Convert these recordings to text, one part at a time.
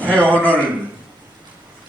회원을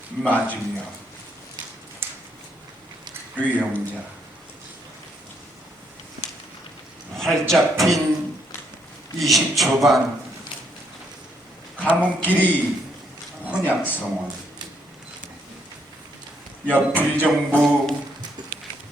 맞으며 유용자 활짝 핀 20초반 가문끼리 혼약성원 옆필정부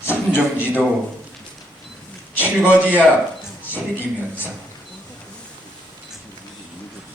삼정지도 칠거지야 새기면서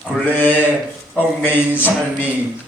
굴레에 얽매인 삶이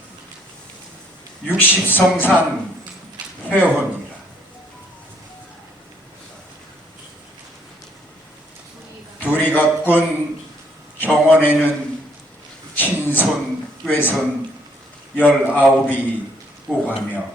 육십성산 회원이라. 둘이 가꾼 정원에는 친손 외손 열아홉이 오가며.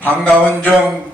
반가운 정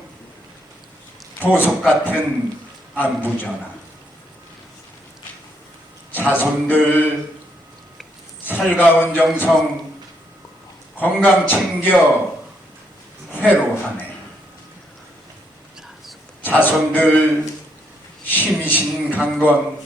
보석 같은 안부전화 자손들 살가운 정성 건강 챙겨 회로하네. 자손들 심신강건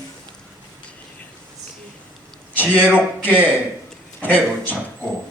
지혜롭게 배로 찾고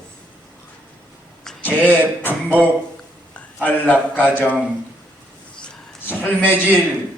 제 분복 안락가정 삶의 질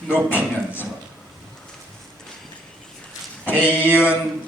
높이면서 대이은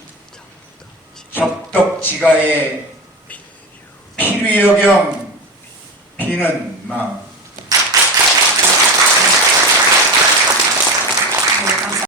적덕지가의 필요여경 비는 마음